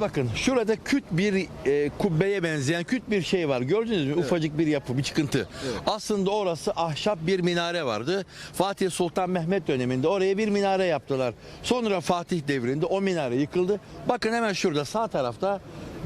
Bakın şurada küt bir e, kubbeye benzeyen küt bir şey var. Gördünüz mü? Ufacık bir yapı, bir çıkıntı. Aslında orası ahşap bir minare vardı. Fatih Sultan Mehmet döneminde oraya bir minare yaptılar. Sonra Fatih devrinde o minare yıkıldı. Bakın hemen şurada sağ tarafta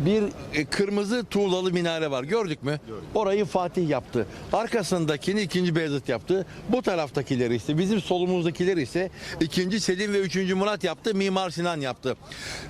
bir e, kırmızı tuğlalı minare var. Gördük mü? Orayı Fatih yaptı. Arkasındakini 2. Beyazıt yaptı. Bu taraftakileri ise bizim solumuzdakileri ise 2. Selim ve 3. Murat yaptı. Mimar Sinan yaptı.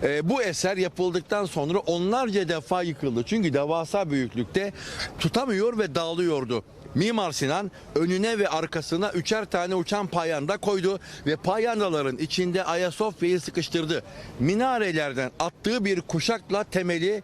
E, bu eser yapıldıktan sonra onlarca defa yıkıldı. Çünkü devasa büyüklükte tutamıyor ve dağılıyordu. Mimar Sinan önüne ve arkasına üçer tane uçan payanda koydu ve payandaların içinde Ayasofya'yı sıkıştırdı. Minarelerden attığı bir kuşakla temeli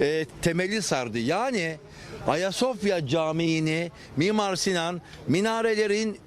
e, temeli sardı. Yani Ayasofya Camii'ni Mimar Sinan minarelerin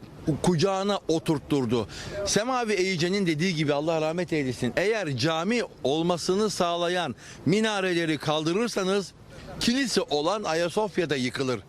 kucağına oturtturdu. Semavi Eyice'nin dediği gibi Allah rahmet eylesin. Eğer cami olmasını sağlayan minareleri kaldırırsanız kilise olan Ayasofya'da yıkılır.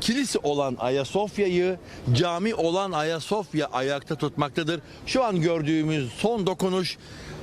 Kilise olan Ayasofya'yı cami olan Ayasofya ayakta tutmaktadır. Şu an gördüğümüz son dokunuş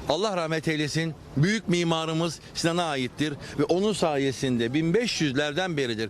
Allah rahmet eylesin büyük mimarımız Sinan'a aittir ve onun sayesinde 1500'lerden beridir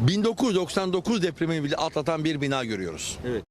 1999 depremini bile atlatan bir bina görüyoruz. Evet.